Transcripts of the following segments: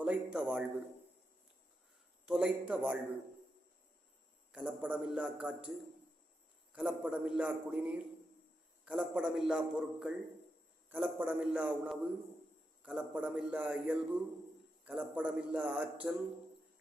தொலைத்த வாழ்வு. தொலைத்த வாழ்வு. கலப்படமில்லா காற்று கலப்படமில்லா குடிநீர் கலப்படமில்லா பொருட்கள் கலப்படமில்லா உணவு கலப்படமில்லா இயல்பு கலப்படமில்லா ஆற்றல்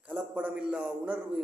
கலப்படமில்லா உணர்வு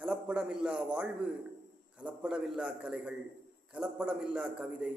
கலப்படமில்லா வாழ்வு கலப்படமில்லா கலைகள் கலப்படமில்லா கவிதை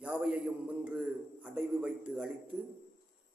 யாவையையும் முன்று அடைவு வைத்து அழித்து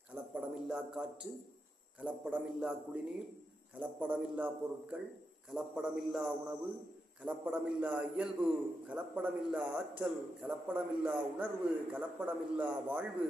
கலப்படமில்லா காற்று கலப்படமில்லா குடிநீர் கலப்படமில்லா பொருட்கள் கலப்படமில்லா உணவு கலப்படமில்லா இயல்பு கலப்படமில்லா ஆற்றல் கலப்படமில்லா உணர்வு கலப்படமில்லா வாழ்வு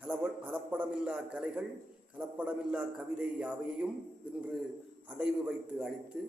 கலவ கலப்படமில்லா கலைகள் கலப்படமில்லா கவிதை யாவையையும் இன்று அடைவு வைத்து அழித்து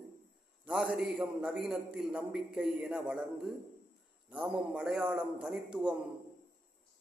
நாகரீகம் நவீனத்தில் நம்பிக்கை என வளர்ந்து நாமும் அடையாளம் தனித்துவம்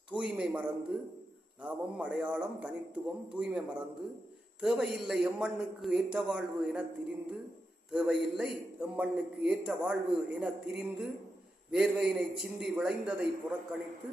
தூய்மை மறந்து நாமும் அடையாளம் தனித்துவம் தூய்மை மறந்து தேவையில்லை எம்மண்ணுக்கு ஏற்ற வாழ்வு என திரிந்து தேவையில்லை எம்மண்ணுக்கு ஏற்ற வாழ்வு என திரிந்து வேர்வையினை சிந்தி விளைந்ததை புறக்கணித்து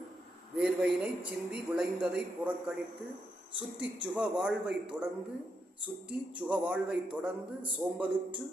வேர்வையினை சிந்தி விளைந்ததை புறக்கணித்து சுற்றி சுக வாழ்வை தொடர்ந்து சுற்றி சுக வாழ்வை தொடர்ந்து சோம்பலுற்று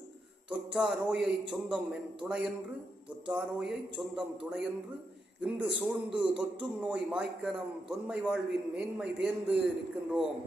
தொற்றா நோயை சொந்தம் என் துணையென்று தொற்றா நோயை சொந்தம் துணையென்று இன்று சூழ்ந்து தொற்றும் நோய் மாய்க்கனம் தொன்மை வாழ்வின் மேன்மை தேர்ந்து நிற்கின்றோம்.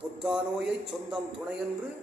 தொற்றா நோயை சொந்தம் துணையென்று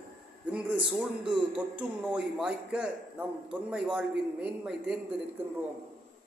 இன்று சூழ்ந்து தொற்றும் நோய் மாய்க்க நம் தொன்மை வாழ்வின் மேன்மை தேர்ந்து நிற்கின்றோம்.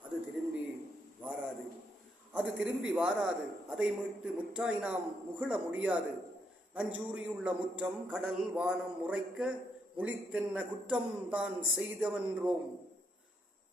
அது திரும்பி வாராது. அது திரும்பி வாராது. அதை மீட்டு முற்றாய் நாம் முகிழ முடியாது. நஞ்சூரியுள்ள முற்றம் கடல் வானம் உரைக்க முழித்தென்ன குற்றம் தான் செய்தவென்றோம்.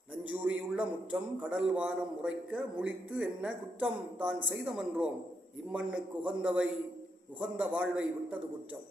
நஞ்சூரியுள்ள முற்றம் கடல் வானம் உரைக்க முழித்து என்ன குற்றம் தான் செய்தமென்றோம் இம்மண்ணுக்கு உகந்தவை உகந்த வாழ்வை விட்டது குற்றம்.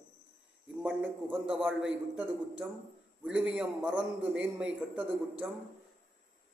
இம்மண்ணுக்கு உகந்த வாழ்வை விட்டது குற்றம். விழுமியம் மறந்து மேன்மை கெட்டது குற்றம்.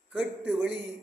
கேட்டு வெளி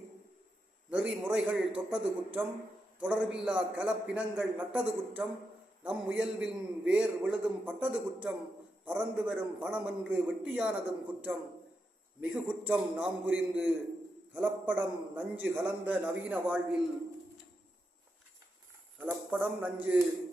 நெறிமுறைகள் தொட்டது குற்றம். தொடர்பில்லா கலப்பினங்கள் நட்டது குற்றம். நம் முயல்வின் வேர் விழுதும் பட்டது குற்றம். பறந்து வரும் பணமென்று வெட்டியானதும் குற்றம். மிகு குற்றம் நாம் புரிந்து கலப்படம் நஞ்சு கலந்த நவீன வாழ்வில். கலப்படம் நஞ்சு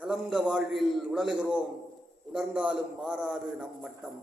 கலந்த வாழ்வில் உழலுகிறோம் உணர்ந்தாலும் மாறாது நம் மட்டம்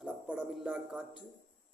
கலப்படமில்லா காற்று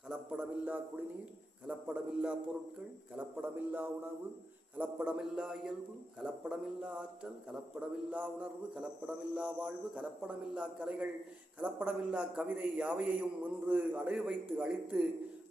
கலப்படமில்லா குடிநீர் கலப்படமில்லா பொருட்கள் கலப்படமில்லா உணவு கலப்படமில்லா இயல்பு கலப்படமில்லா ஆற்றல் கலப்படமில்லா உணர்வு கலப்படமில்லா வாழ்வு கலப்படமில்லா கலைகள் கலப்படமில்லா கவிதை யாவையையும் ஒன்று அடைவு வைத்து அழித்து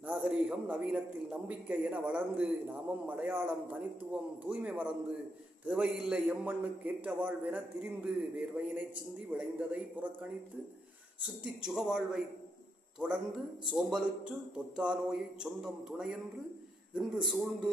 நாகரீகம் நவீனத்தில் நம்பிக்கை என வளர்ந்து நாமம் அடையாளம் தனித்துவம் தூய்மை மறந்து தேவையில்லை எம்மண்ணுக்கு ஏற்ற வாழ்வென திரிந்து வேர்வையினை சிந்தி விளைந்ததை புறக்கணித்து சுற்றி சுகவாழ்வை தொடர்ந்து சோம்பலுற்று தொற்றா நோயை சொந்தம் துணையென்று இன்று சூழ்ந்து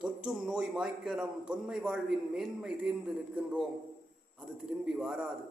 தொற்றும் நோய் மாய்க்க நம் தொன்மை வாழ்வின் மேன்மை தேர்ந்து நிற்கின்றோம் அது திரும்பி வாராது.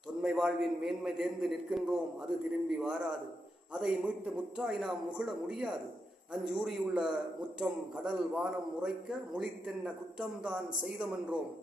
தொன்மை வாழ்வின் மேன்மை தேர்ந்து நிற்கின்றோம் அது திரும்பி வாராது. அதை மீட்டு முற்றாய் நாம் முகிழ முடியாது. அஞ்சூறியுள்ள முற்றம் கடல் வானம் உரைக்க முழித்தென்ன குற்றம்தான் செய்தமென்றோம்.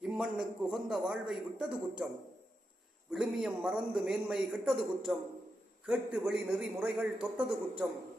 இம்மண்ணுக்கு உகந்த வாழ்வை விட்டது குற்றம். விழுமியம் மறந்து மேன்மை கெட்டது குற்றம். கேட்டு வெளி நெறிமுறைகள் தொட்டது குற்றம்.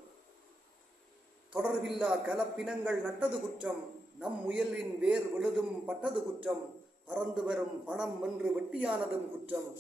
தொடர்பில்லா கலப்பினங்கள் நட்டது குற்றம். நம் முயலின் வேர் விழுதும் பட்டது குற்றம். பறந்து வரும் பணம் என்று வெட்டியானதும் குற்றம்.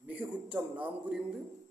மிகு குற்றம் நாம் புரிந்து.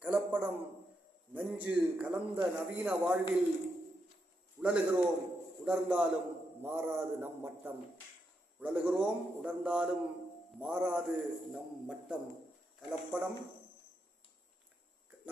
கலப்படம் நஞ்சு கலந்த நவீன வாழ்வில் உழலுகிறோம். உணர்ந்தாலும் மாறாது நம் மட்டம். உழலுகிறோம் உணர்ந்தாலும் மாறாது நம் மட்டம். கலப்படம்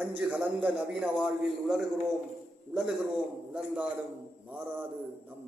நஞ்சு கலந்த நவீன வாழ்வில் உலர்கிறோம் உழலுகிறோம் உணர்ந்தாலும் மாறாது நம்